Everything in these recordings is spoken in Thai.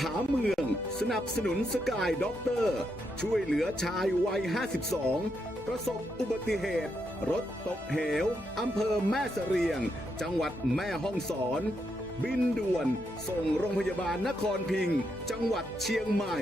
ผาเมือง สนับสนุนสกายด็อกเตอร์ ช่วยเหลือชายวัย 52 ประสบอุบัติเหตุ รถตกเหวอำเภอแม่เสรียง จังหวัดแม่ฮ่องสอน บินด่วน ส่งโรงพยาบาลนครพิง จังหวัดเชียงใหม่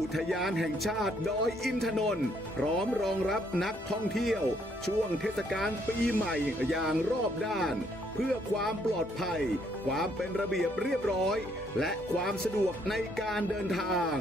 อุทยานแห่งชาติดอยอินทนนท์พร้อมรองรับนักท่องเที่ยว ช่วงเทศกาลปีใหม่อย่างรอบด้าน เพื่อความปลอดภัย ความเป็นระเบียบเรียบร้อย และความสะดวกในการเดินทาง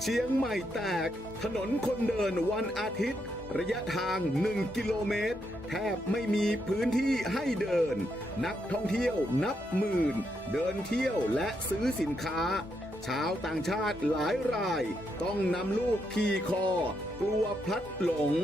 เชียงใหม่แตก ถนนคนเดินวันอาทิตย์ ระยะทาง 1 กิโลเมตร แทบไม่มีพื้นที่ให้เดิน นักท่องเที่ยวนับหมื่น เดินเที่ยวและซื้อสินค้า ชาวต่างชาติหลายราย ต้องนำลูกขี่คอ กลัวพลัดหลง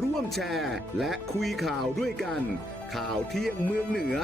ร่วมแชร์และคุยข่าวด้วยกัน ข่าวเที่ยงเมืองเหนือ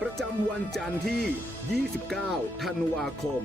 ประจำวันจันทร์ที่ 29 ธันวาคม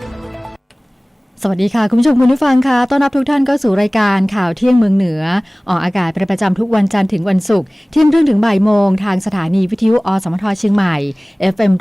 2568 สวัสดีค่ะ คุณผู้ชมคุณผู้ฟังค่ะต้อนรับทุกท่านเข้าสู่รายการข่าวเที่ยงเมืองเหนือ ออกอากาศเป็นประจำทุกวันจันทร์ถึงวันศุกร์เที่ยงครึ่งถึงบ่ายโมง ทางสถานีวิทยุอสมทเชียงใหม่ FM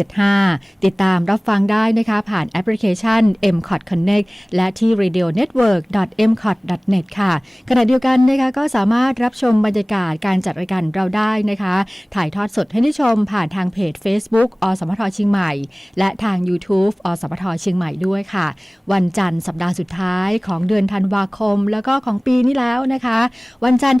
100.75 ติดตามรับฟังได้นะคะ ผ่านแอปพลิเคชัน m c o t Connect และที่ radio network m c o t net ค่ะ ขณะเดียวกันนะคะก็สามารถรับชมบรรยากาศการจัดรายการเราได้นะคะ ถ่ายทอดสดให้ได้ชมผ่านทางเพจ Facebook อสมทเชียงใหม่ และทาง YouTube อสมทเชียงใหม่ด้วยค่ะวันจันทร์สัปดาห์สุดท้ายของเดือนธันวาคม แล้วก็ของปีนี้แล้วนะคะ วันจันทร์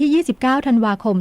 ที่ 29 ธันวาคม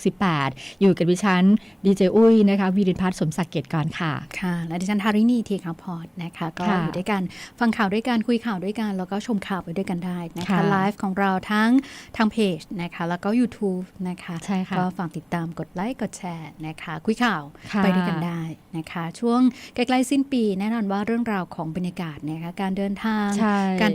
2568 อยู่กับดิฉันดีเจอุ้ยนะคะวีรินพัฒน์สมศักดิ์เกตก่อนค่ะค่ะ และดิฉันทารินีทีคาพอร์ตนะคะ ก็ค่ะอยู่ด้วยกันฟังข่าวด้วยกันคุยข่าวด้วยกันแล้วก็ชมข่าวไปด้วยกันได้นะคะค่ะไลฟ์ของเราทั้งทางเพจนะคะแล้วก็ YouTube นะคะใช่ค่ะก็ฝากติดตามกดไลค์กดแชร์นะคะคุยข่าวค่ะไปด้วยกันได้นะคะ ช่วงใกล้ๆสิ้นปีแน่นอนว่าเรื่องราวของบรรยากาศนะคะการเดินทางใช่การ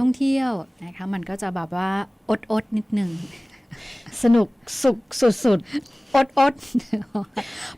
ท่องเที่ยวนะคะมันก็จะแบบว่าอดอดๆนิดหนึ่งสนุกสุขสุดอดอด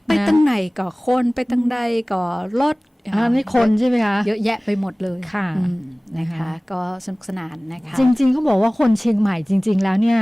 ไปตั้งไหนก่อคนไปตั้งใดก่อรถๆอันนี้คนใช่ไหมคะเยอะแยะไปหมดเลยค่ะอืมนะนะคะคะ ก็สนุกสนานนะคะ จริงๆเขาบอกว่าคนเชียงใหม่จริง ๆ แล้วเนี่ย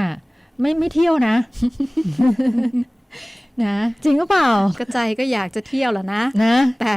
ไม่ไม่เที่ยวนะ นะจริงก็เปล่าก็ใจก็อยากจะเที่ยวแหล้วนะนะ แต่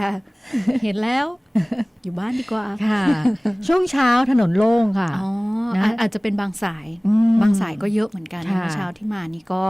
เห็นแล้ว อยู่บ้านดีกว่าค่ะ ช่วงเช้าถนนโล่งค่ะอ๋อนะอาอาจจะเป็นบางสายมบางสายก็เยอะเหมือนกันค่ะเมื่อเช้าที่มานี่ก็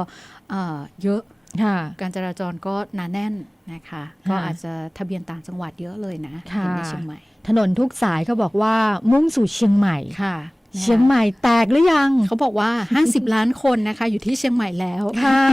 เอ่อเยอะค่ะการจราจรก็หนาแน่นนะคะค่ะก็อาจจะทะเบียนต่างจังหวัดเยอะเลยนะค่ะเห็นในเชียงใหม่ ถนนทุกสายเขาบอกว่ามุ่งสู่เชียงใหม่ค่ะเชียงใหม่แตกหรือยัง เขาบอกว่า 50 ล้านคนนะคะ อยู่ที่เชียงใหม่แล้วค่ะ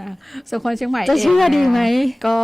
นะส่วนคนเชียงใหม่จะเชื่องนดีไหมก็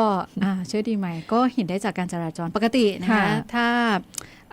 อ่าเชื่อดีไหมก็เห็นได้จากการจราจรปกตินะคะค่ะถ้า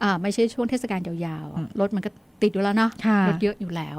อ่าไม่ใช่ช่วงเทศกาลยาวๆอะรถมันก็ติดอยู่แล้วเนาะค่ะรถเยอะอยู่แล้ว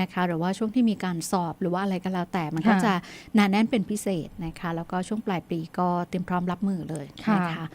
นะคะหรือว่าช่วงที่มีการสอบหรือว่าอะไรก็แล้วแต่มันก็ค่ะจะหนาแน่นเป็นพิเศษนะคะแล้วก็ช่วงปลายปีก็เตรียมพร้อมรับมือเลยค่ะนะคะ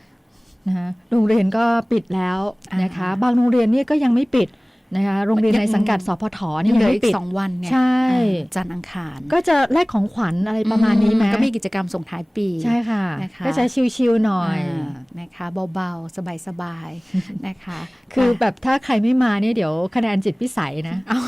นะคะโรงเรียนก็ปิดแล้วนะคะอ่าบางโรงเรียนเนี่ยก็ยังไม่ปิด นะคะโรงเรียนยังในสังกัดสพทนี่ยัยังงเหลือไม่อีปิกดสองวันเนี่ยใช่อ่าจันทร์อังคาร ก็จะแลกของขวัญอะไรประมาณนี้ไหมก็มีกิจกรรมส่งท้ายปีใช่ค่ะนะคะก็จะชิวๆหน่อยานะคะเบาๆ สบายๆนะคะ คือแบบถ้าใครไม่มาเนี่ยเดี๋ยวคะแนนจิตพิสัยนะเอา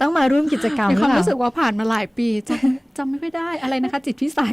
ต้องมาร่วมกิจกรรมมีความหอเปล่รู้สึกว่าผ่านมาหลายปีจำจำไม่ค่อยได้อะไรนะคะ จิตพิสัย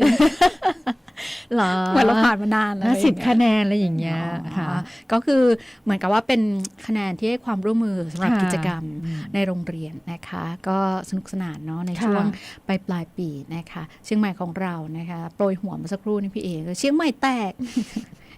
เหรอเหมือนเราผ่านมานานแล้วนะสิบคะแนนอะไรอย่างเงี้ยอ๋อค่ะก็คือเหมือนกับว่าเป็นคะแนนที่ให้ความร่วมมือสำหรับค่ะกิจกรรมอืมในโรงเรียนนะคะ ก็สนุกสนานเนาะในค่ะช่วงปลายปลายปีนะคะ เชียงใหม่ของเรานะคะ โปรยหัวมาสักครู่นี่พี่เอเชียงใหม่แตก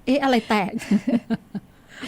เอ๊ะอะไรแตก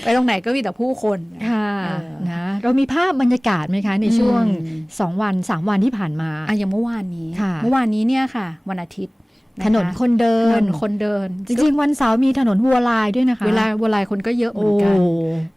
ไปตรงไหนก็มีแต่ผู้คนค่ะเออนะเรามีภาพบรรยากาศไหมคะ ในช่วงอืมสองวันสามวันที่ผ่านมาอะอย่างเมื่อวานนี้ค่ะเมื่อวานนี้เนี่ยค่ะ วันอาทิตย์ะะถนนคนเดิถนนนคนเดิน จริงๆวันเสาร์มีถนนวัวลายด้วยนะคะ เวลาเวลาคนก็เยอะเหมืโอ้อนกัน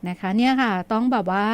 นะคะ เนี่ยค่ะ ต้องแบบว่า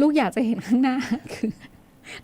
ลูกอยากจะเห็นข้างหน้าคือ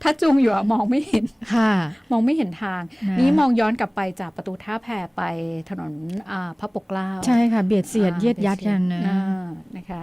ถ้าจูงอยู่อะมองไม่เห็นค่ะ มองไม่เห็นทาง นะ นี่มองย้อนกลับไปจากประตูท่าแพไปถนนอ่าพระปกเกล้า ใช่ค่ะ เบียดเสียดอ่าเยียดยัดกันนะ อ่านะคะ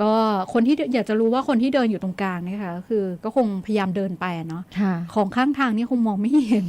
ก็คนที่อยากจะรู้ว่าคนที่เดินอยู่ตรงกลางเนี่ยค่ะก็คือก็คงพยายามเดินไปอะเนาะค่ะของข้างทางนี่คงมองไม่เห็น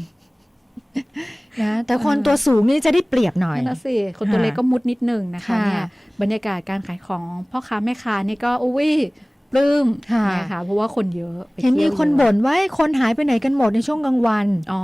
นะแต่คนตัวสูงนี่จะได้เปรียบหน่อย นั่นนะสิคนตัวค่ะเล็กก็มุดนิดนึงนะคะค่ะ เนี่ยบรรยากาศการขายของพ่อค้าแม่ค้านี่ก็อุ้ย ปลื้มค่ะนะคะเพราะว่าคนเยอะไปเห็นมีที่ยวคนเยอะบ่นว่าคนหายไปไหนกันหมดในช่วงกลางวันอ๋อ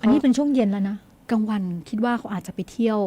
อันนี้เป็นช่วงเย็นแล้วนะกลางวันคิดว่าเขาอาจจะไปเที่ยว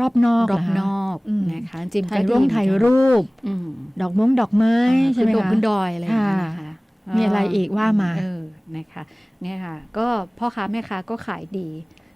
รอบนอกรอบเหนคะอกอืมนะคะจริงๆถ่ายก็รูปดีถ่ายเหมือนกันรูปอืมดอกมงดอกไม้อ่าใช่ไหมขึ้นดงคะขึ้นดอยอะไรอย่างเงี้ยค่ะนะคะมีอะไรอีกว่ามาเออนะคะเนี่ยค่ะ ก็พ่อค้าแม่ค้าก็ขายดี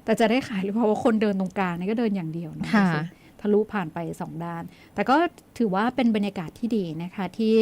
แต่จะได้ขายหรือเปล่าว่าคนเดินตรงกลางนี่ก็เดินอย่างเดียวเนอะค่ะดูสิทะ ลุผ่านไปสองด้าน แต่ก็ถือว่าเป็นบรรยากาศที่ดีนะคะที่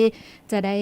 จะได้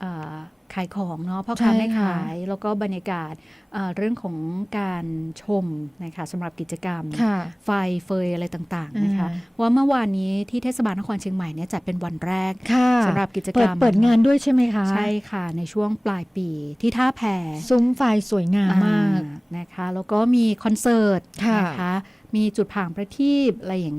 เอ่อขายของเนาะพ่อค้าใช่แม่ค่ะขายแล้วก็บรรยากาศเอ่อเรื่องของการชมนะคะสำหรับกิจกรรมค่ะไฟเฟยอะไรต่างๆนะคะอ่าว่าเมื่อวานนี้ที่เทศบาลนครเชียงใหม่เนี่ยจัดเป็นวันแรกค่ะสำหรับกิจกเปิรดรมเปิดงานด้วยใช่ไหมคะใช่ค่ะในช่วงปลายปีที่ท่าแพซุ้มไฟสวยงามมากอ่นะคะแล้วก็มีคอนเสิร์ตค่ะนะคะ มีจุดผางประทีปอะไรอย่าง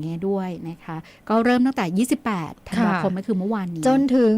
เงี้ยด้วยนะคะ ก็เริ่มตั้งแต่ 28ธันวาคมก็คือเมื่อวานนี้ จนถึง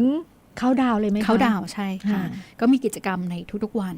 เข้าดาวน์เลยไหมคะเขาดาวน์ใช่ค่ะค่ะ ก็มีกิจกรรมในทุกๆวัน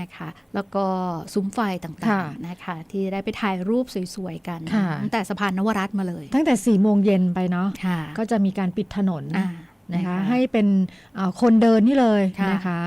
นะคะ แล้วก็ซุ้มไฟต่าค่ะงๆนะคะ ที่ได้ไปถ่ายรูปสวยๆกันค่ะตั้งแต่สะพานนวรัตน์มาเลย ตั้งแต่4ี่โมงเย็นไปเนาะค่ะก็จะมีการปิดถนนอ่านะคะให้เป็นเอ่อคนเดินนี่เลยค่ะนะคะ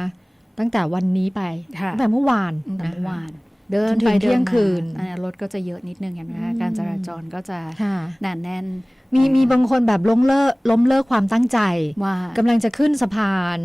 ตั้งแต่วันนี้ไปค่ะตั้งแต่เมื่อวานตั้งแต่นะคะเมื่อวาน เดินจนถึไปงเดิเที่ยนงมาคืนอ่ารถก็จะเยอะนิดนึงเห็นไหมคะอืมการจราจรก็จะค่ะหนาแน่น มีมีบางคนแบบล้มเลิกล้มเลิกความตั้งใจว่ากำลังจะขึ้นสะพาน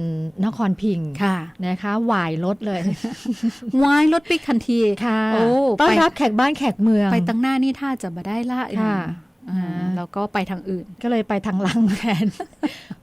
นครพิงค์ค่ะนะคะหวายรถเลยวายรถปิกทันทีค่ะโอ้ต้อนไปรับแขกบ้านแขกเมือง ไปตั้งหน้านี่ถ้าจะมาได้ละค่ะอ่าอ่าแล้วก็ไปทางอื่นก็เลยไปทางหลังแทน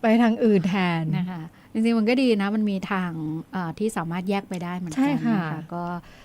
ไปทางอื่นแทนนะคะจริงๆมันก็ดีนะ มันมีทางอ่าที่สามารถแยกไปได้เหมือนใช่กันค่ะนะคะก็อ่า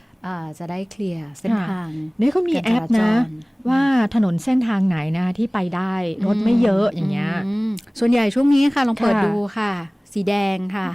จะได้เคลียร์เส้นค่ะทางนี่เขามีการแอจปราจนะรว่าถนนเส้นทางไหนนะที่ไปได้รถไม่เยอะอย่างเงี้ยมส่วนใหญ่ช่วงนี้ค่ะลองเปิดค่ะดูค่ะ สีแดงค่ะ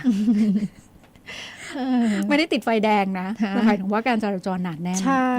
ไม่ได้ติดไฟแดงนะค่ะแต่หมายถึงว่าการจราจรหนาแน่นใช่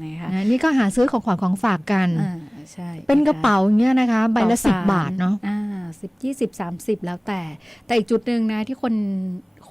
อ่านะคะนะนี่ก็หาซื้อของขวัญของฝากกันอ่าใช่เป็นกระคเป๋าอย่างเงี้ยนะคะ ใบละเป๋สิบสรบาทเนาะอ่าสิบยี่สิบสามสิบแล้วแต่ แต่อีกจุดหนึ่งนะที่คน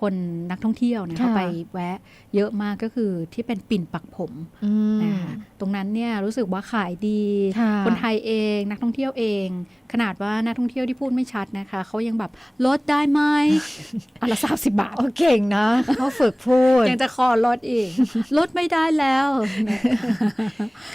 คนนักท่องเที่ยวเนี่ยค่ะเขาไปแวะเยอะมากก็คือที่เป็นปิ่นปักผมอืมนะคะตรงนั้นเนี่ยรู้สึกว่าขายดีค่ะคนไทยเองนักท่องเที่ยวเอง ขนาดว่านักท่องเที่ยวที่พูดไม่ชัดนะคะเขายังแบบลดได้ไหมอันละสามสิบบาทโอเก่งนะเขาฝึกพูดยังจะขอลดอีกลดไม่ได้แล้ว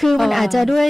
คือมันเออออาจจะด้วย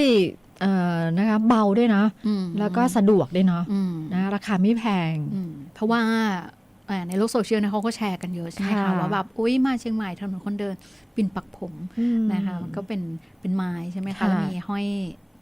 เอ่อนะคะเบาด้วยนะอืมแล้วก็สะดวกด้วยเนาะอืมนะราคาไม่แพงอืมเพราะว่าอ่า ในโลกโซเชียลนะเขาก็แชร์กันเยอะใช่ไหมค่ะคะว่าแบบอุ้ยมาเชียงใหม่ถนนคนเดินปิ่นปักผมนะคะมันก็เป็นเป็นไม้ใช่ไหมคะค่ะแล้วมีห้อย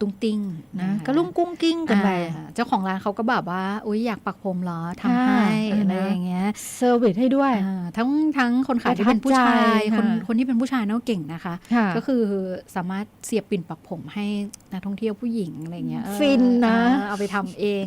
ตุ้งติ้งนะคก็ลุ่งกุ้งกิ้งกันไปอ่าเจ้าของร้านเขาก็แบบว่าอุ้ยอยากปักผมเหรอทำค่ะให้อ่าอะไรอย่างเงี้ยเซอร์วิสให้ด้วยอ่าทั้งทั้งคนขายที่ประทับเป็นผู้ชายใจคนค่ะคนที่เป็นผู้ชายน่าเก่งนะคะค่ะก็คือสามารถเสียบปิ่นปักผมให้นักท่องเที่ยวผู้หญิงอะไรเงี้ยเออฟินนะอ่าเอาไปทำเอง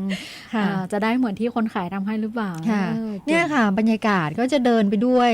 ค่ะอ่าจะได้เหมือนที่คนขายทำให้หรือเปล่าค่ะออก่งเนี่ยค่ะ บรรยากาศก็จะเดินไปด้วย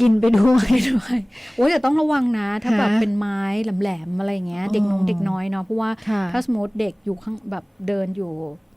กินไปด้วยด้วยโอ้ยแต่ต้องระวังนะ ถ้าค่ะแบบเป็นไม้แหลมๆอะไรเงี้ยอ๋อเด็กน้องเด็กน้อยเนาะเพราะว่าค่ะถ้าสมมติเด็กอยู่ข้างแบบเดินอยู่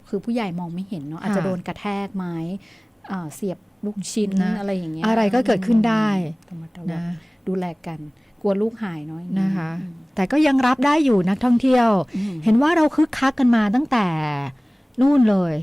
คือผู้ใหญ่มองไม่เห็นเนาะอาจจะค่ะโดนกระแทกไม้อ่าเสียบลูกชิ้นนะอะไรอย่างเงี้ยอะไรก็เกิดขึ้นได้ต้องมาระวันะงดูแลกันกลัวลูกหายเนาะอย่างเงี้ยนะคะอืมแต่ก็ยังรับได้อยู่นักท่องเที่ยวอืมเห็นว่าเราคึกคักกันมาตั้งแต่นู่นเลย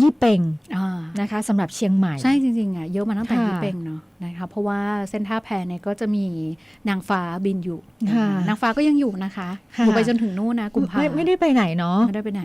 ยี่เป่งอ่านะคะสำหรับเชียงใหม่ ใช่จริงๆอะเยอะมาตั้งแต่ค่ะยี่เป่งเนาะนะคะเพราะว่าเส้นท่าแพเนี่ยก็จะมีนางฟ้าบินอยู่ค่ะนางฟ้าก็ยังอยู่นะคะค่ะอยู่ไปจนถึงนู่นนะกุมภาไม่ไม่ได้ไปไหนเนาะไม่ได้ไปไหน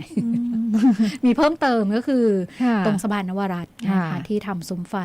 มีเพิ่มเติมก็คือค่ะตรงสะพานนวรัตน์นะคะค่ะที่ทำซุ้มไฟ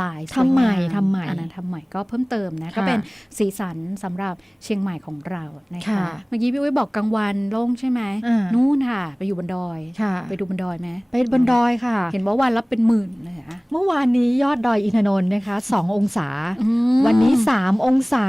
ลายสวยทำใหม่งาทำใหม่อันนั้นทำใหม่ก็เพิ่มเติมนะค่ะก็เป็นสีสันสำหรับเชียงใหม่ของเรานะคะค่ะเมื่อกี้พี่อุ้ยบอกกลางวันโล่งใช่ไหมอ่านู่นค่ะ ไปอยู่บนดอยค่ะไปดูบนดอยไหมไปบนดอยค่ะ เห็นว่าวันละเป็นหมื่นเลยอะเมื่อวานนี้ยอดดอยอินทนนท์นะคะสององศาอืมวันนี้สามองศา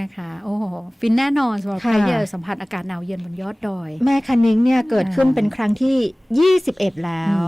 นะคะ โอ้โหฟินแน่นอนสำหรับค่ะใครที่จะสัมผัสอากาศหนาวเย็นบนยอดดอย แม่คันนิ้งเนี่ยเกิดขึ้นอ่าเป็นครั้งที่ 21 แล้ว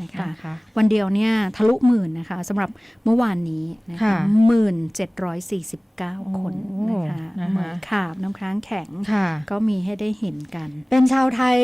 นะคะนะคะวันเดียวเนี่ยทะลุหมื่นนะคะสำหรับเมื่อวานนี้นะคะค่ะหมื่นเจ็ดร้อยสี่สิบเก้าคนโอ้นะคะนะคะเหมือนขาบน้ำค้างแข็งค่ะก็มีให้ได้เห็นกัน เป็นชาวไทย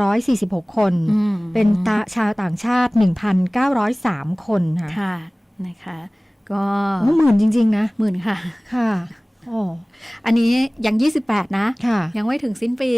8,846 คนอืมเป็นตาชาวต่างชาติ 1,903 คนค่ะค่ะนะคะ ก็โอ้หมื่นจริง ๆ นะหมื่นค่ะค่ะโอ้อันนี้ยัง 28 นะค่ะยังไม่ถึงสิ้นปี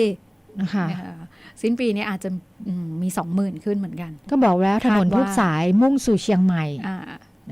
นะคะนะคะ สิ้นปีนี้อาจจะอืมมีสองหมื่นขึ้นเหมือนกัน ก็บอกแล้วถนนคาดว่าทุกสายมุ่งสู่เชียงใหม่อ่า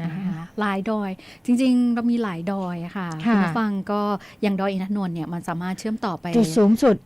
นะนะคะคะหลายดอย จริงๆ เรามีหลายดอยอะค่ะค่ะณผู้ฟังก็อย่างดอยอินทนนท์เนี่ยมันสามารถเชื่อมต่อไปจุดสูงสุด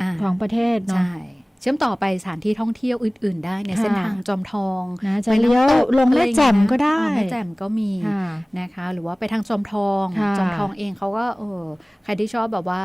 อ่าของประเทศเนาะใช่เชื่อมต่อไปสถานที่ท่องเที่ยวอื่น ๆ ได้ในค่ะเส้นทางจอมทองนะจะไปน้ำตกเลี้ยวลงอะไรแม่อย่างเงี้ยแจ่มก็ได้อ่าแม่แจ่มก็มีค่ะนะคะ หรือว่าไปทางจอมทองค่ะจอมทองเองเขาก็เออใครที่ชอบแบบว่า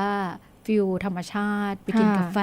ฟิลธรรมชาติ ไปกินค่ะกาแฟ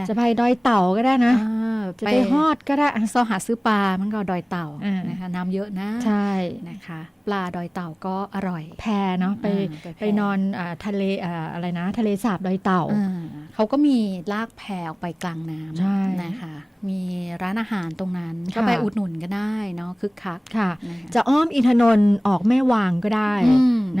จะไปดอยเต่าก็ได้นะอ่าจะไปฮอดก็ได้ซอหาซื้อปลามันก็ดอยเต่าอ่านนะคะน้ำเยอะนะใช่นะคะ ปลาดอยเต่าก็อร่อย แพเนาะไปอ่าไปแพไปนอนอาทะเลอ่าอะไรนะ ทะเลสาบดอยเต่าอ่าเขาก็มีลากแพออกไปกลางน้ใช่ำนะคะมีร้านอาหารตรงนั้นค่ะก็ไปอุดหนุนก็ได้เนาะคึกคักค่ะนะคะจะอ้อมอินทนนท์ออกแม่วางก็ได้อืมน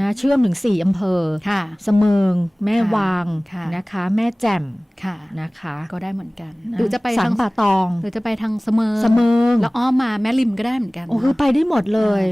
ะเชื่อมถึงสี่อำเภอค่ะเสมิงแม่วางค่ะนะคะ แม่แจ่มค่ะนะคะ ก็ได้เหมือนกันนหรือจะไปสัทานงป่าตอง หรือจะไปทางเสมอเสมิงแล้วอ้อมมาแม่ริมก็ได้เหมือนกันโอ้คือไปได้หมดเลย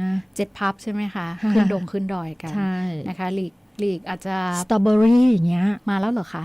อ่าไปได้หมดนะเจ็ดพับใช่ไหมคะค่ะขึ้นดงขึ้นดอยกันใช่นะคะหลีกหลีกอาจจะสตรอเบอรี่อย่างเงี้ยมาแล้วเหรอคะ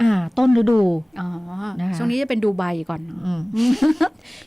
อ่า ต้นฤดูอ๋อนะคะช่วงนี้จะเป็นดูไบก่อนเนอะอืม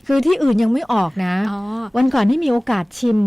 คือที่อื่นยังไม่ออกนะอ๋อวันก่อนที่มีโอกาสชิม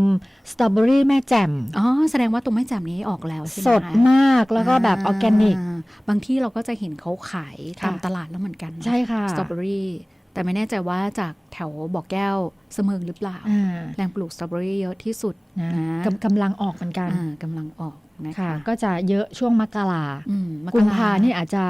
สตรอเบอรี่แม่แจ่มอ๋อ แสดงว่าตรงแม่แจ่มนี้ออกแล้วใช่ไหมสดคะมากแล้วก็แบบออร์แกนิกาบางที่เราก็จะเห็นเขาขายค่ะตามตลาดแล้วเหมือนกัน ใช่ค่ะ สตรอเบอรี่ แต่ไม่แน่ใจว่าจากแถวบ่อแก้วเสมิงหรือเปล่าอ่าแหล่งปลูกสตรอเบอรี่เยอะที่สุดนะนะกำกำลังออกเหมือนกันอ่ากำลังออกนะค่ะคะก็จะเยอะช่วงมกราอืมกรกุมภานี่อาจจะ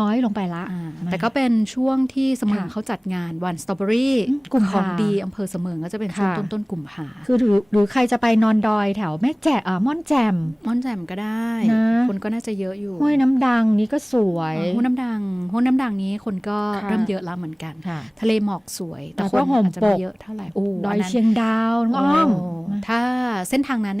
น้อยลงไปละอ่านะแต่ก็เป็นช่วงที่เสมิงค่ะเขาจัดงานวันสตรอเบอรี่อืมกุมภาของดีอำเภอเสมิงก็จะเป็นช่วงค่ะต้นต้นๆกุมภาคือหรือหรือใครจะไปนอนดอยแถวแม่แจ่เอ่อม่อนแจ่มม่อนแจ่มก็ได้นะคนก็น่าจะเยอะอยู่ห้วยน้ำดังนี่ก็สวยห้วยน้ำดังห้วยน้ำดังนี้คนก็ค่ะเริ่มเยอะแล้วเหมือนกันค่ะทะเลหมอกสวย แต่แล้วคก็นห่มอาจจะปไม่กเยอะเท่าไหร่โอ้ดอยนนั้นเชียงดาวน้องอ้อมโถ้าเส้นทางนั้นเ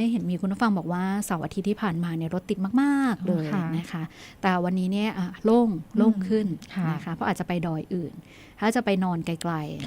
นี่ยเห็นมีคุณผู้ฟังบอกว่าเสาร์อาทิตย์ที่ผ่านมาเนี่ยรถติดมาก ๆ เลยค่ะนะคะ แต่วันนี้เนี่ยอะโล่งโล่งขึ้นค่ะนะคะเพราะอาจจะไปดอยอื่น ถ้าจะไปนอนไกล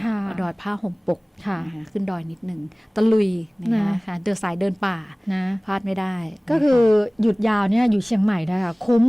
ค่ะๆดอยผ้าห่มปกค่ะนะคะขึ้นดอยนิดหนึ่งตะลุยนะคะนะค่ะเดินสายเดินป่านะพลาดไม่ได้ ก็คือหยุดยาวเนี่ยอยู่เชียงใหม่ได้ค่ะคุ้ม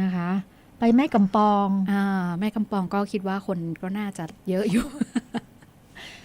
นะคะไปแม่กำปองอ่าแม่กำปองก็คิดว่าคนก็น่าจะเยอะอยู่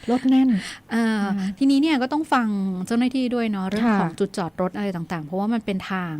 รถแน่นอ่านะคะทีนี้เนี่ยก็ต้องฟังเจ้าหน้าที่ด้วยเนาะเรื่องค่ะของจุดจอดรถอะไรต่างๆ เพราะว่ามันเป็นทาง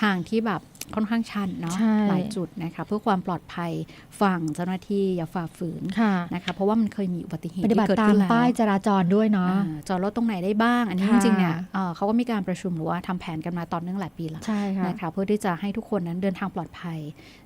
ทางที่แบบ ค่อนข้างชันเนาะใช่หลายจุดนะคะเพื่อความปลอดภัยฝั่งเจ้าหน้าที่อย่าฝ่าฝืนค่ะนะคะเพราะว่ามันเคยมีอุบัติเหตุปฏิบัติที่เกิดตามขึ้นแล้วป้ายจราจรด้วยเนาะอ่าจอดรถตรงไหนได้บ้าง อันนี้จค่ะริงๆเนี่ยเอ่อเขาก็มีการประชุมหรือว่าทำแผนกันมาตอนเนื่องหลายปีแล้วใช่ค่ะนะคะเพื่อที่จะให้ทุกคนนั้นเดินทางปลอดภัย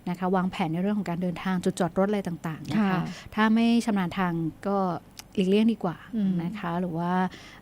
นะคะวางแผนในเรื่องของการเดินทางจุดจอดรถอะไรต่างๆนะคะค่ะถ้าไม่ชำนาญทางก็หลีกเลี่ยงดีกว่าอืมนะคะ หรือว่า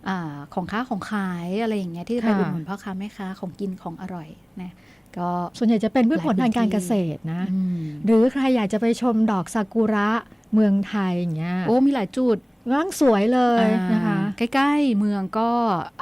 อาของค้าของขายอะไรอย่างเงี้ยที่จะไปค่ะอุดหนุนพ่อค้าแม่ค้าของกินของอร่อยนะ ก็ส่วนใหญ่จะเป็นพืชผลทางการเกษตรนะอืมหรือใครอยากจะไปชมดอกซากุระเมืองไทยอย่างเงี้ยโอ้มีหลายจุด ร่างสวยเลยนะคะอ่าใกล้ๆเมืองก็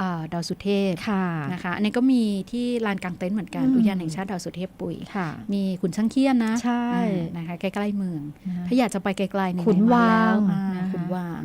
อ่าดอยสุเทพค่ะนะคะอันนี้ก็มีที่ลานกลางเต็นท์เหมือนกันอืมอุทยานแห่งชาติดอยสุเทพปุยค่ะมีขุนช่างเคียนนะใช่อ่านะคะใกล้ๆเมืองนะถ้าอยากจะไปไกลๆไหนๆขุนวางมแล้วอ่านะคะขุนวาง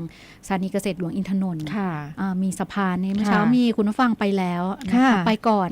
สถานีเกษตรหลวงอินทนนท์ค่ะอ่ามีสะพานนี่เมื่อค่ะเช้ามีคุณผู้ฟังไปแล้วนะค่ะคะไปก่อน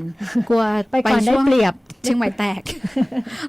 กลัวไปก่อนได้ช่วงเปรียบเชียงใหม่แตก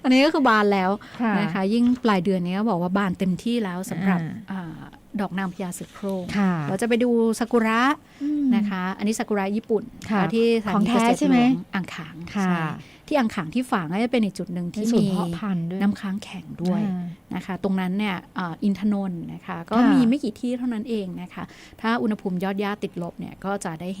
อันนี้ก็คือบานแล้วค่ะนะคะยิ่งปลายเดือนนี้ก็บอกว่าบานเต็มที่แล้วสำหรับอ่าอา ดอกนางพญาเสือโครงค่ะเราจะไปดูซากุระอืมนะคะ อันนี้ซากุระญี่ปุ่นค่ะที่สถาของนีแท้เกษตรใช่ไหมลวงอ่างขางค่ะใช่ ที่อ่างขางที่ฝางก็จะเป็นอีกจุดหนึ่งที่ที่ศูนมีย์เพาะพันธุ์ด้วยน้ำค้างแข็งด้วยอ่านะคะ ตรงนั้นเนี่ยอ่าอินทนนท์นะคะ ก็ค่ะมีไม่กี่ที่เท่านั้นเองนะคะ ถ้าอุณหภูมิยอดย่าติดลบเนี่ยก็จะได้เ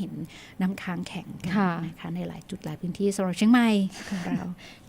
ห็นน้ำค้างแข็งกันค่ะนะคะในหลายจุดหลายพื้นที่สำหรับเชียงใหม่ของเรา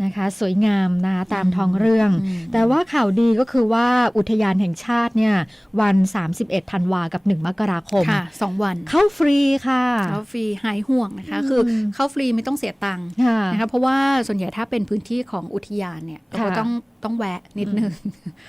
นะคะ สวยงามนะคะตามท้องเรื่องอืมแต่ว่าข่าวดีก็คือว่าอุทยานแห่งชาติเนี่ยวัน 31ธันวากับ 1 มกราคมค่ะสองวัน เข้าฟรีค่ะ เข้าฟรีหายห่วงนะคะ คือเข้าฟรีไม่ต้องเสียตังค์ค่ะนะคะเพราะว่าส่วนใหญ่ถ้าเป็นพื้นที่ของอุทยานเนี่ยเราก็ค่ะต้องต้องแวะนิดนึง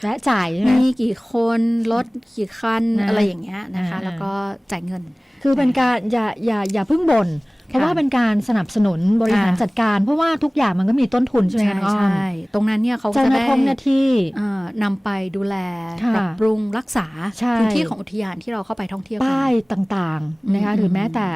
และจ่ายใช่ไหมมีกี่คนรถกี่คันนะอะไรอย่างเงี้ยนะคะอ่าแล้วก็จ่ายเงิน คือเป็นการอย่าอย่าอย่าเพิ่งบ่น เพราะว่าเป็นการสนับสนุนบริหารค่ะจัดการ เพราะว่าทุกอย่างมันก็มีต้นทุนใช่ไหมคะน้องอ้อมใช่ ตรงนั้นเนี่ยเขาก็เจ้าจะหน้าได้ที่หน้าที่เอ่อนำไปดูแลค่ะปรับปรุงรักษาใช่พื้นที่ของอุทยานที่เราเข้าไปท่องเที่ยวกันป้ายต่างๆนะคะอืมหรือแม้แต่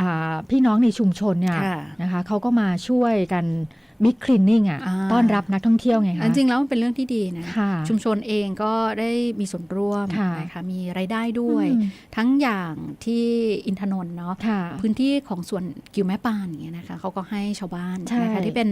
อ่าพี่น้องในชุมชนเนี่ยค่ะนะคะเขาก็มาช่วยกัน บิ๊กคลีนนิ่งอะอ่าต้อนรับนักท่องเที่ยวไงคะจริงๆแล้วมันเป็นเรื่องที่ดีนะค่ะชุมชนเองก็ได้มีส่วนร่วมค่ะนะคะมีรายได้ด้วยอืมทั้งอย่างที่อินทนนท์เนาะค่ะพื้นที่ของส่วนกิวแม่ปานอย่างเงี้ยนะคะเขาก็ให้ชาวบ้านใช่นะคะที่เป็น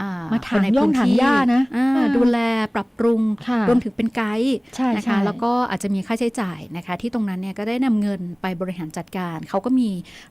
อ่มาถางคนในย่องพื้นถางที่หญ้านะอ่าอ่าดูแลปรับปรุงค่ะรวมถึงเป็นไกด์ใช่นะใช่คะแล้วก็อาจจะมีค่าใช้จ่ายนะคะ ที่ตรงนั้นเนี่ยก็ได้นำเงินไปบริหารจัดการ เขาก็มี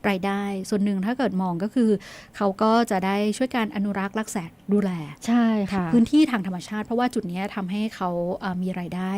รายได้ส่วนหนึ่งถ้าเกิดมองก็คือ เขาก็จะได้ช่วยการอนุรักษ์รักษาดูแลใช่ค่ะพื้นที่ทางธรรมชาติ เพราะว่าจุดเนี้ยทำให้เขาเอ่อมีรายได้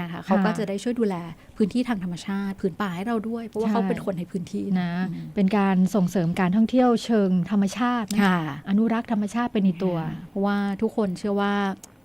นะคะเขาก็จะได้ช่วยดูแลพื้นที่ทางธรรมชาติผืนป่าให้เราด้วย เพราะว่าใช่เขาเป็นคนในพื้นที่นะ เป็นการส่งเสริมการท่องเที่ยวเชิงธรรมชาตินะค่ะอนุรักษ์ธรรมชาติเป็นในตัว เพราะว่าทุกคนเชื่อว่า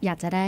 อยากจะได้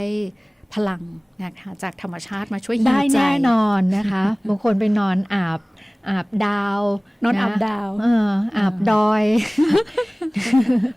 พลังนะคะจากธรรมชาติมาช่วยฮีลได้ใจแน่นอนนะคะบางคนไปนอนอาบ อาบดาวนอนอาบะดาวเอออาบดอย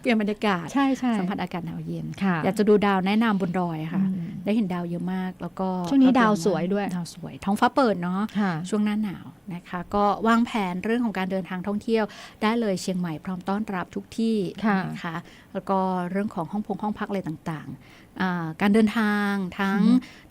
เปลี่ยนบรรยากาศใช่ใช่สัมผัสอากาศหนาวเย็นค่ะอยากจะดูดาวแนะนำบนดอยค่ะอืมได้เห็นดาวเยอะมาก แล้วก็ช่วงนี้ก็ดาวสวยด้วยดาวสวย ท้องฟ้าเปิดเนาะค่ะช่วงหน้าหนาวนะคะ ก็วางแผนเรื่องของการเดินทางท่องเที่ยว ได้เลยเชียงใหม่พร้อมต้อนรับทุกที่ค่ะนะคะแล้วก็เรื่องของห้องพงห้องพักอะไรต่างๆอ่าการเดินทางทั้ง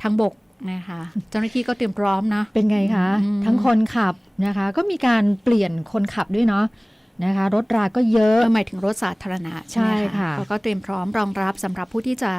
ทางบก นะคะเจ้าหน้าที่ก็เตรียมพร้อมนะ เป็นไงคะอืมทั้งคนขับนะคะ ก็มีการเปลี่ยนคนขับด้วยเนาะ นะคะรถราก็เยอะหมายถึงรถสาธารณะใช่ไหมค่ะแล้วก็เตรียมพร้อมรองรับสำหรับผู้ที่จะ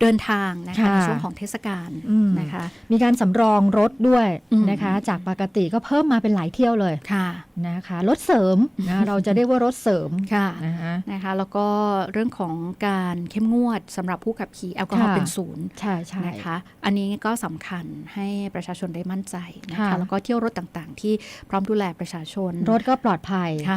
เดินทางนะคะค่ะในช่วงของเทศกาลอืมนะคะ มีการสำรองรถด้วยอืมนะคะ จากปกติก็เพิ่มมาเป็นหลายเที่ยวเลยค่ะนะคะรถเสริมนะเราจะเรียกว่ารถเสริมค่ะนะคะนะคะแล้วก็เรื่องของการเข้มงวดสำหรับผู้ขับขี่แอลกอฮอล์ค่ะเป็นศูนย์ใช่ใช่นะคะอันนี้ก็สำคัญให้ประชาชนได้มั่นใจนะค่ะคะแล้วก็เที่ยวรถต่างๆ ที่พร้อมดูแลประชาชน รถก็ปลอดภัยค่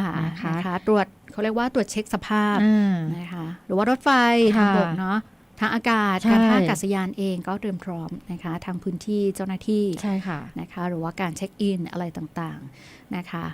ะนะคะนะคะตรวจเขาเรียกว่าตรวจเช็คสภาพอ่านะคะหรือว่ารถไฟทางค่ะบกเนาะทางอากาศใช่การท่าอากาศยานเองก็เตรียมพร้อมนะคะทางพื้นที่เจ้าหน้าที่ใช่ค่ะนะคะหรือว่าการเช็คอินอะไรต่างๆนะคะ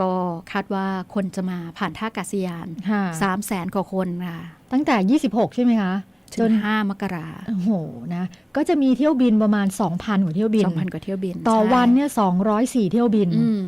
ก็คาดว่าคนจะมาผ่านท่าอากาศยานค่ะ3 0 0แสนกว่าคนค่ะตั้งแต่ 26 ใช่ไหมคะถึจนง5มกราโอ้โหนะ ก็จะมีเที่ยวบินประมาณ 2,000 กว่าเที่ยวบินสองพันกว่าเที่ยวบิน ต่อใช่วันเนี่ย204 เที่ยวบินอืม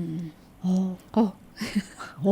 โอ้โอ้โห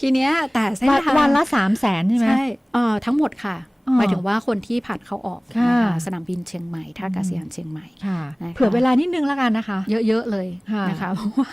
ทีเนี้ยแต่เส้นวันทางวันละ3 0 0แสนใช่ไหมใช่เอ่อทั้งหมดค่ะอ๋อหมายถึงว่าคนที่ผ่านเข้าออกค่ะนะคะสนามบินเชียงใหม่ท่าอากาศยานเชียงใหม่ค่ะนะคะเผื่อเวลานิดนึงแล้วกันนะคะ เยอะ ๆ เลยค่ะนะคะเพราะว่า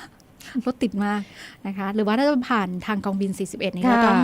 รถติดมากนะคะ หรือว่าถ้าจะผ่านทางกองบิน 41 นี่ก็ค่ะต้อง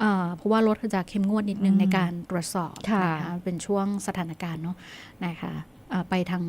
เอ่อเพราะว่ารถจะเข้มงวดนิดนึงอืมในการตรวจสอบค่ะนะคะเป็นช่วงสถานการณ์เนาะนะคะเอ่อ ไปทาง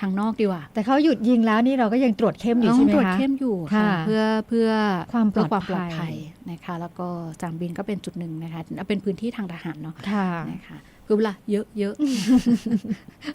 ทางนอกดีกว่า แต่เขาหยุดยิงแล้วนี่เราก็ยังตรวจเข้มอยู่ต้อใช่งไหมตรวจคะเข้มอยู่ค่ะค่ะ เพื่อเพื่อความปลอดเพื่ความปลอดภัภัยยนะคะ แล้วก็สนามบินก็เป็นจุดหนึ่งนะคะ เป็นพื้นที่ทางทหารเนาะค่ะนะคะ คือเวลาเยอะเยอะ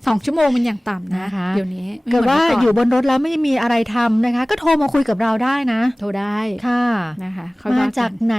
สองชั่วโมงมันอย่างต่ำนะนะคะ เดี๋ยวนี้ไม่เกิดหมืนว่ามื่ก่นอยู่บนรถแล้วไม่มีอะไรทำนะคะ ก็โทรมาคุยกับเราได้นะ โทรได้ค่ะนะคะค่อยมาว่จากนไหน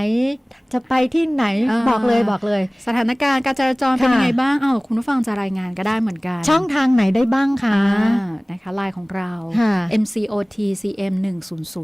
จะไปที่ไหนอ่าบอกเลยบอกเลย สถานการณ์การจราจรเป็นค่ะยังไงบ้างเอ้าคุณผู้ฟังจะรายงานก็ได้เหมือนกัน ช่องทางไหนได้บ้างคะอ่านะคะไลน์ของเราค่ะ MCOT CM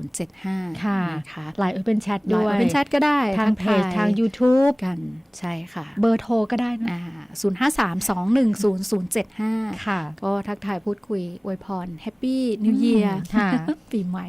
10075ค่ะนะคะไลน์เป็นแชทด้ด้ววยยเป็นแชทก็ได้ทางเพจทาง YouTube กันใช่ค่ะ เบอร์โทรก็ได้นะอ่า0532100075 ค่ะ ก็ทักทายพูดคุยอวยพรแฮปปี้นิวเยียร์ค่ะปีใหม่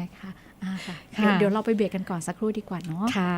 นะคะอ่าค่ะค่ะเดี๋ยวเดี๋ยวเราไปเบรกกันก่อนสักครู่ดีกว่าเนาะค่ะ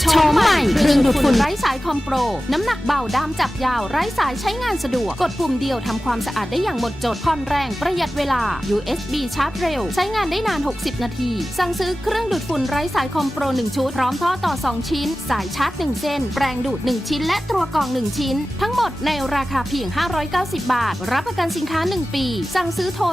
โฉมใหม่เครื่องดูดฝุ่นไร้สายคอมโปร น้ำหนักเบาดามจับยาวไร้สายใช้งานสะดวก กดปุ่มเดียวทำความสะอาดได้อย่างหมดจดผ่อนแรงประหยัดเวลา USB ชาร์จเร็ว ใช้งานได้นาน 60 นาที สั่งซื้อเครื่องดูดฝุ่นไร้สายคอมโปร 1 ชุด พร้อมท่อต่อ 2 ชิ้น สายชาร์จ 1 เส้น แปรงดูด 1 ชิ้น และตัวกรอง 1 ชิ้น ทั้งหมดในราคาเพียง 590 บาท รับประกันสินค้า 1 ปี สั่งซื้อโทร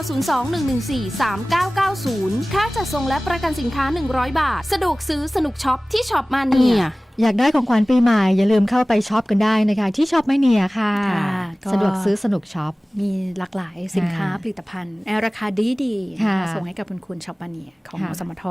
02-114-3990 ค่าจัดส่งและประกันสินค้า 100 บาท สะดวกซื้อสนุกช็อปที่ช็อปมาเนียอยากได้ของขวัญปีใหม่ อย่าลืมเข้าไปช็อปกันได้นะคะ ที่ช็อปไม่เนียค่ะ ค่ะก็ สะดวกซื้อสนุกช็อป มีหลากหลายสินค้าค่ะผลิตภัณฑ์ในราคาดีดีๆค่ะนะคะส่งให้กับคุณคุณช็อปปาเนียของค่ะ สมท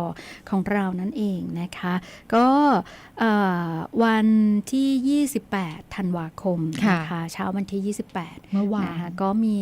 ของเรานั่นเองนะคะ ก็เอ่อวันที่ 28 ธันวาคมนะคะเช้าวันที่ 28 เมื่อวานนะคะก็มี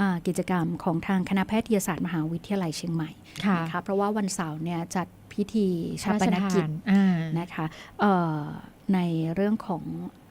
อ่ากิจกรรมของทางคณะแพทยศาสตร์มหาวิทยาลัยเชียงใหม่ค่ะ นะคะเพราะว่าวันเสาร์เนี่ยจัด พิธีชาพระปราชนทากิจนอ่านะคะเอ่อในเรื่องของ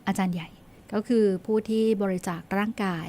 อาจารย์ใหญ่ก็คือผู้ที่บริจาคร่างกาย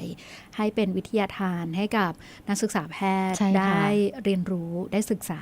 ให้เป็นวิทยาทานให้กับนักศึกษาแพทย์ใช่ค่ะได้เรียนรู้ได้ศึกษา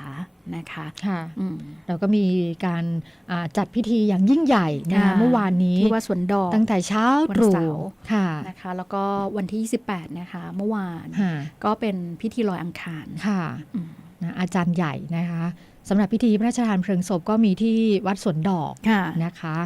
นะคะค่ะอืมเราก็มีการอ่าจัดพิธีอย่างยิ่งใหญ่นะคะค่ะเมื่อวานนี้ที่ว่าสวนดอกตั้งแต่เช้าตวันรู่เสาร์ค่ะนะคะแล้วก็วันที่ 28 นะคะ เมื่อวานค่ะก็เป็นพิธีลอยอังคารค่ะอืมนะอาจารย์ใหญ่นะคะ สำหรับพิธีพระราชทานเพลิงศพก็มีที่วัดสวนดอกค่ะนะคะ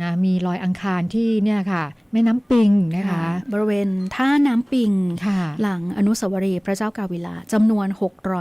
นะมีลอยอังคารที่เนี่ยค่ะแม่น้ำปิงนะคะ บริเวณท่าน้ำปิงค่ะหลังอนุสาวรีย์พระเจ้ากาวิลาจำนวน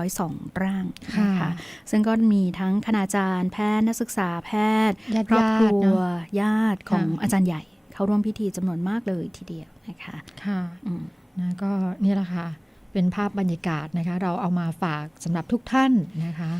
602 ร่างค่ะนะคะซึ่งก็มีทั้งคณาจารย์ แพทย์นักศึกษาแพทย์ญาติครอบครัญาติวเนอะญาติของค่ะอาจารย์ใหญ่ เข้าร่วมพิธีจำนวนมากเลยทีเดียวนะคะค่ะอืมนะก็นี่แหละค่ะเป็นภาพบรรยากาศนะคะ เราเอามาฝากสำหรับทุกท่านนะคะ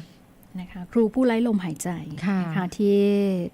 นะคะครูผู้ไร้ลมหายใจค่ะนะคะที่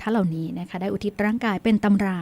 ท่านเหล่านี้นะคะได้อุทิศร่างกายเป็นตำรา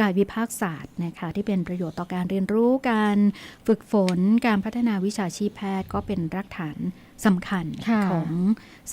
กายวิภาคศาสตร์นะคะที่เป็นประโยชน์ต่อการเรียนรู้การฝึกฝนการพัฒนาวิชาชีพแพทย์ ก็เป็นรากฐานสำคัญค่ะของ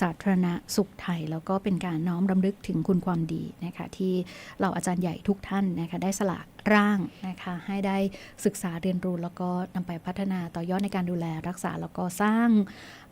สาธารณสุขไทย แล้วก็เป็นการน้อมรำลึกถึงคุณความดีนะคะที่เหล่าอาจารย์ใหญ่ทุกท่านนะคะได้สละร่างนะคะให้ได้ศึกษาเรียนรู้แล้วก็นำไปพัฒนาต่อยอดในการดูแลรักษาแล้วก็สร้าง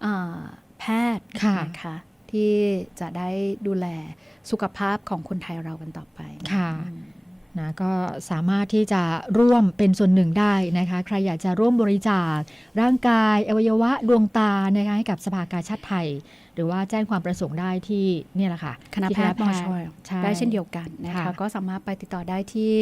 อ่า แพทย์ค่ะนะคะที่จะได้ดูแลสุขภาพของคนไทยเรากันต่อไปค่ะอืมนะก็สามารถที่จะร่วมเป็นส่วนหนึ่งได้นะคะ ใครอยากจะร่วมบริจาคร่างกาย อวัยวะดวงตานะคะให้กับสภากาชาติไทย หรือว่าแจ้งความประสงค์ได้ที่เนี่ยแหละค่ะคณะที่แพทย์มอชอใช่ได้เช่นเดียวกันนะคะค่ะก็สามารถไปติดต่อได้ที่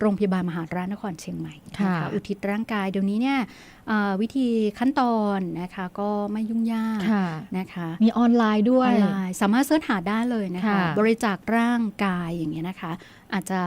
โรงพยาบาลมหาราชนครเชียงใหม่นะค่ะคะอุทิศร่างกายเดี๋ยวนี้เนี่ยเอ่อวิธีขั้นตอนนะคะก็ไม่ยุ่งยากค่ะนะคะมีออนไลน์ด้อวยอนไลน์สามารถเสิร์ชหาได้เลยนะคะค่ะบริจาคร่างกายอย่างเงี้ยนะคะ อาจจะ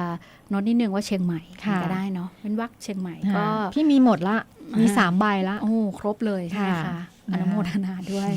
โน้ตนิดนึงว่าเชียงใหม่ค่ะก็ได้เนาะเป็นวักเชียงใหม่ค่ะก็พี่มีหมดละมีอ่าสามใบละโอ้ครบเลยใช่ไหมค่ะคะ อนุโมทนาด้วย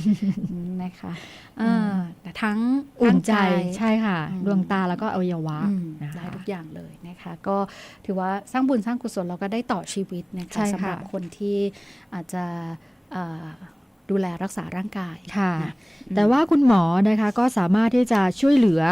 อืมนะคะเออแต่ทั้งอุ่นใจร่างกายใช่ค่ะอืมดวงตาแล้วก็อวัยวะอืมนะคะได้ทุกอย่างเลยนะคะ ก็ถือว่าสร้างบุญสร้างกุศลเราก็ได้ต่อชีวิตนะใช่คะค่ะสำหรับคนที่อาจจะเอ่อดูแลรักษาร่างกายค่ะนะแต่ว่าคุณหมอนะคะก็สามารถที่จะช่วยเหลือ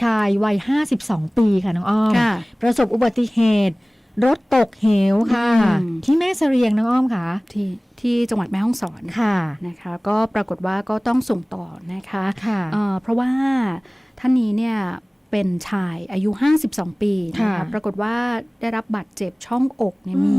ชายวัย 52 ปีค่ะน้องอ้อมค่ะประสบอุบัติเหตุ รถตกเหวค่ะ อืม ที่แม่เสรียงน้องอ้อมค่ะ ที่ที่จังหวัดแม่ฮ่องสอนค่ะนะคะก็ปรากฏว่าก็ต้องส่งต่อนะคะค่ะ เอ่อเพราะว่าท่านนี้เนี่ย เป็นชายอายุ 52 ปีนะค่ะคะปรากฏว่าได้รับบาดเจ็บช่องอกเนี่ยอืมมี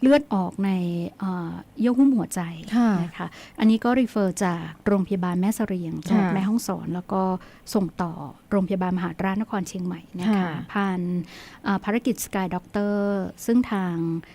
เลือดออกในเอ่อเยื่อหุ้มหัวใจค่ะนะคะอันนี้ก็รีเฟอร์จากโรงพยาบาลแม่เสรียงจังหวัดค่ะแม่ฮ่องสอน แล้วก็ส่งต่อโรงพยาบาลมหาราชนครเชียงใหม่นะคะค่ะผ่านเอ่อภารกิจสกายด็อกเตอร์ซึ่งทาง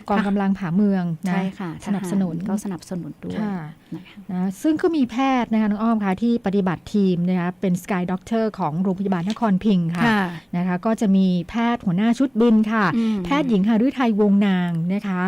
กองกำลังผาเมืองนะใช่ค่ะสนับสนุนทหารก็สนับสนุนด้วยค่ะนะคะนะซึ่งก็มีแพทย์นะคะน้องอ้อมค่ะที่ปฏิบัติทีมนะคะเป็นสกายด็อกเตอร์ของโรงพยาบาลนครพิงค์ค่ะค่ะนะคะ ก็จะมีแพทย์หัวหน้าชุดบินค่ะอืมแพทย์หญิงหฤทัยวงศ์นางนะคะ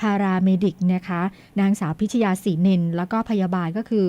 พาราเมดิกนะคะ นางสาวพิชยาศรีเนนแล้วก็พยาบาลก็คือ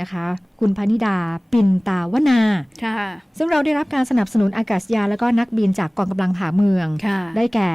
นะคะ คุณพนิดาปินตาวนาค่ะซึ่งเราได้รับการสนับสนุนอากาศยานแล้วก็นักบินจากกองกำลังผาเมืองค่ะได้แก่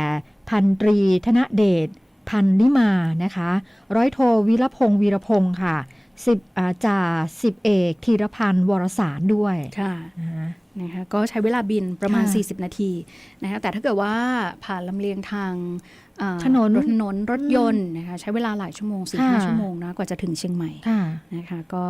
พันตรีธนเดชพันลิมานะคะ ร้อยโทวีรพงศ์วีรพงศ์ค่ะ สิบอ่าจ่าสิบเอกธีรพันธ์วรสารด้วยค่ะนะคะนะคะก็ใช้เวลาบินประมาณค่ะ40 นาทีนะคะแต่ถ้าเกิดว่าผ่านลำเลียงทางเอ่อถนนรถถนนรถยนต์นะคะใช้เวลาหลายชั่วโมงสี่ห้าค่ะชั่วโมงนะกว่าจะถึงเชียงใหม่ค่ะนะคะก็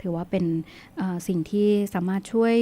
ถือว่าเป็นเอ่อสิ่งที่สามารถช่วย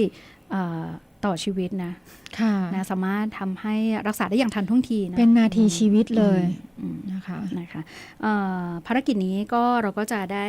เอ่อ ต่อชีวิตนะค่ะนะสามารถทำให้รักษาได้อย่างทันท่วงทีนะเป็นนาทีชีวิตเลยอืมนะคะนะคะเอ่อภารกิจนี้ก็เราก็จะได้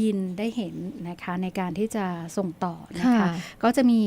ยินได้เห็นนะคะในการที่จะส่งต่อนะคะค่ะก็จะมี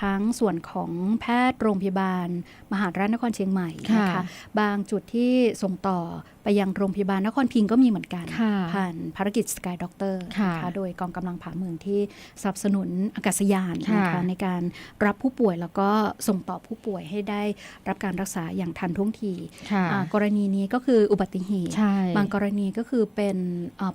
ทั้งส่วนของแพทย์โรงพยาบาล มหาราชนครเชียงใหม่นะคะค่ะบางจุดที่ส่งต่อไปยังโรงพยาบาลนครพิงค์ก็มีเหมือนกันค่ะผ่านภารกิจสกายด็อกเตอร์ค่ะนะคะโดยกองกำลังผาเมืองที่สนับสนุนอากาศยานค่ะนะคะในการรับผู้ป่วยแล้วก็ส่งต่อผู้ป่วยให้ได้รับการรักษาอย่างทันท่วงทีค่ะอ่ากรณีนี้ก็คืออุบัติเหตุใช่บางกรณีก็คือเป็นอ่า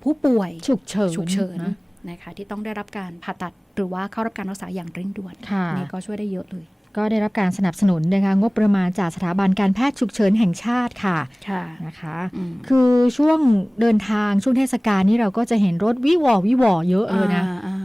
ผู้ป่วยฉุกเฉินฉุกเฉินนะนะคะที่ต้องได้รับการผ่าตัดหรือว่าเข้ารับการรักษาอย่างเร่งด่วนค่ะนี่ก็ช่วยได้เยอะเลย ก็ได้รับการสนับสนุนนะคะงบประมาณจากสถาบันการแพทย์ฉุกเฉินแห่งชาติค่ะค่ะนะคะอืมคือช่วงเดินทางช่วงเทศกาลนี้เราก็จะเห็นรถวิวอวิวอเยอะเลยนะอ่าอ่า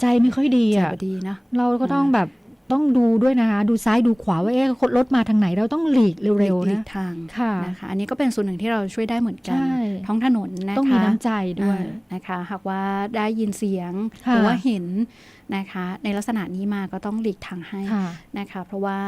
ใจไม่ค่อยดีใจอะบดีนะเราก็ต้องแบบ ต้องดูด้วยนะคะดูซ้ายดูขวาว่าเอ๊ะรถมาทางไหนเราต้องหลีกเร็วหลีๆนะ กทางค่ะนะคะอันนี้ก็เป็นส่วนหนึ่งที่เราช่วยได้เหมือนกัน ใช่ ท้องถนนนะคะต้องมีน้ำใจด้วย อ่านะคะ หากว่าได้ยินเสียงค่ะหรือว่าเห็นนะคะ ในลักษณะนี้มาก็ต้องหลีกทางให้ ค่ะ นะคะ เพราะว่า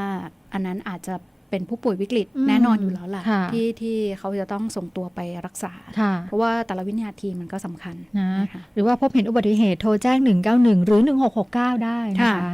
อันนั้นอาจจะเป็นผู้ป่วยวิกฤตอืมแน่นอนอยู่แล้วล่ะค่ะ ที่ที่เขาจะต้องส่งตัวไปรักษา ค่ะเพราะว่าแต่ละวินาทีมันก็สำคัญนะนะคะ หรือว่าพบเห็นอุบัติเหตุโทรแจ้ง 191 หรือ 1669 ได้นะคะค่ะ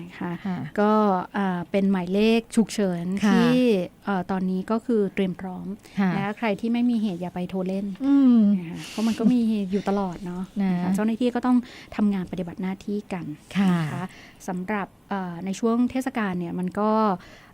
นะคะค่ะก็อ่าเป็นหมายเลขฉุกเฉินค่ะที่เอ่อตอนนี้ก็คือเตรียมพร้อมค่ะนะคะใครที่ไม่มีเหตุอย่าไปโทรเล่นอืมนะคะเพราะมันก็มีอยู่ตลอดเนาะนะนะคะเจ้าหน้าที่ก็ต้องทำงานปฏิบัติหน้าที่กันค่ะนะคะสำหรับเอ่อในช่วงเทศกาลเนี่ยมันก็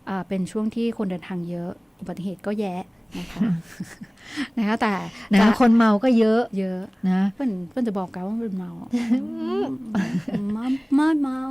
เอ่อเป็นช่วงที่คนเดินทางเยอะ อุบัติเหตุก็แย่นะคะนะคะแต่นะจะคนเมาก็เยอะ เยอะนะเพื่อนเพื่อนจะบอกกันว่าเป็นเมาไม่ไม่เมา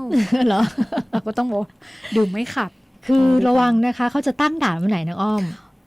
เหรอเราก็ต้องบอกว่าดื่มไม่ขับ คือระวังนะคะ เขาจะตั้งด่านวันไหนนางอ้อม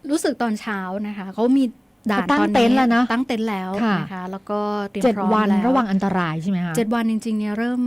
รู้สึกตอนเช้านะคะเขามีด่านเขาตั้งตอนเต็นท์แล้วนะตั้งเต็นท์แล้วค่ะนะคะ แล้วก็เตรียมเจ็ดพร้อมวันแล้วระวังอันตรายใช่ไหมคะเจ็ดวันจริงๆเนี่ยเริ่ม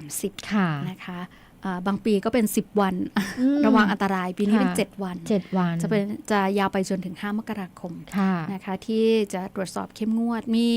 30 ค่ะนะคะอ่า บางปีก็เป็น 10 วันอืมระวังอันตรายปีนี้เป็นค่ะ7วันเจ็ดวัน จะเป็นจะยาวไปจนถึง 5 มกราคมค่ะนะคะที่จะตรวจสอบเข้มงวด มี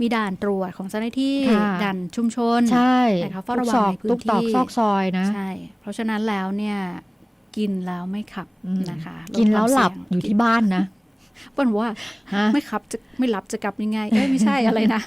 มีด่านตรวจของเจ้าหน้าที่ค่ะด่านชุมชนใช่นะคะเฝ้าทุระกวังซอกในพื้นทุกตอกที่ซอกซอยนะใช่เพราะฉะนั้นแล้วเนี่ยกินแล้วไม่ขับอืมนะคะดกินแล้วหลับความอยู่เสี่ที่บ้านนะเปิ้ลบอกว่าฮะไม่ขับจะไม่รับจะกลับยังไงเอ้ยไม่ใช่อะไรนะ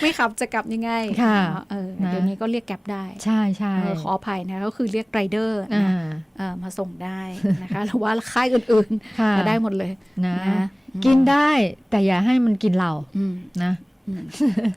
ไม่ขับจะกลับยังไงค่ะเออนะเดี๋ยวนี้ก็เรียกแกร็บได้ ใช่ใช่เออขออภัยนะก็คือเรียกไรเดอร์อ่านะเออมาส่งได้นะคะหรือว่าค่ายอื่นค่ะๆก็ได้หมดเลยนะนะกินได้แต่อย่าให้มันกินเราอืมนะอืม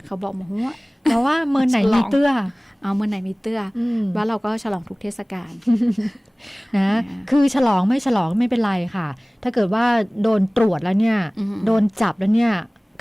เขาบอกมาหัวเพราะว่าเมินไหนฉลมีองเตื้อเอาเมื่อไหนมีเตื้ออืมว่าเราก็ฉลองทุกเทศกาลนะนะคือฉลองไม่ฉลองไม่เป็นไรค่ะ ถ้าเกิดว่าโดนตรวจแล้วเนี่ยอืมโดนจับแล้วเนี่ย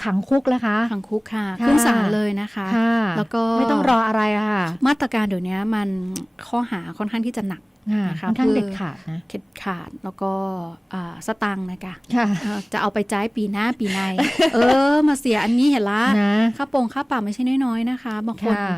ขังคุกแล้วคะ ขังคุกค่ะค่ะขึ้นศาลเลยนะคะค่ะแล้วก็ไม่ต้องรออะไรอะค่ะ มาตรการเดี๋ยวนี้มันข้อหาค่อนข้างที่จะหนักค่ะ นะคะค่อนข้างคือเด็ดขาดนะเข็ดขาดแล้วก็อ่าสตังค์นะคะค่ะเอ่อจะเอาไปจ่ายปีหน้าปีในเออ มาเสียอันนี้เห็นละนะค่าปงค่าปรับไม่ใช่น้อยๆนะคะบางคนค่ะ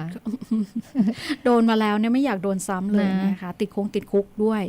โดนมาแล้วเนี่ยไม่อยากโดนซ้ำเลยนะนะคะ ติดคงติดคุกด้วย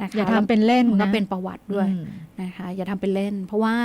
นะคะอย่าทำเป็นเล่นมันก็นะเป็นประวัติด้วยอืมนะคะ อย่าทำเป็นเล่น เพราะว่า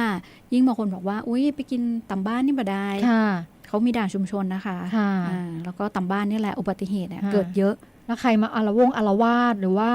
ยิ่งบางคนบอกว่า อุ้ยไปกินตำบ้านนี่บ่ได้ค่ะเขามีด่านชุมชนนะคะค่ะอ่าแล้วก็ตำบ้านนี่แหละอุบัติเหตุเนี่ยค่ะเกิดเยอะ แล้วใครมาอารวงอารวาสหรือว่า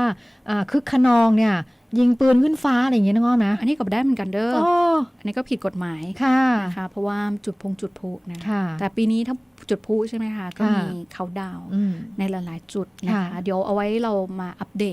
อ่าคึกขนองเนี่ย ยิงปืนขึ้นฟ้าอะไรอย่างเงี้ยนะง้อมนะ อันนี้ก็ได้เหมือนกันเด้อโอ้อันนี้ก็ผิดกฎหมายค่ะนะคะเพราะว่าจุดพงจุดพลุนะค่ะแต่ปีนี้ถ้าจุดพลุใช่ไหมคะก็ค่ะมีเขาดาวน์อืมในหลายๆจุดนะคะค่ะเดี๋ยวเอาไว้เรามาอัปเดต